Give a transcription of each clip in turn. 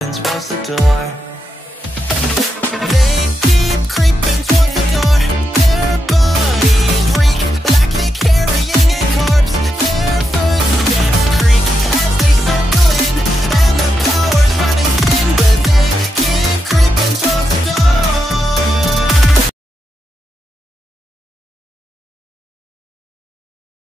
opens, the door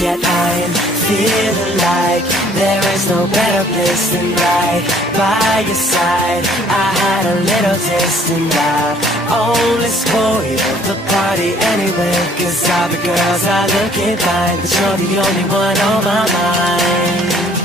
Yet I'm feeling like there is no better place than right by your side. I had a little taste and I only spoiled the party anyway. Cause all the girls are looking fine, but you're the only one on my mind.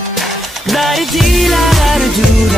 La-di-dee, la-da-da-doo,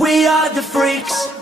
We are the freaks.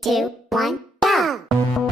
Two, one, go!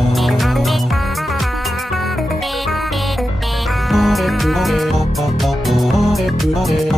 you.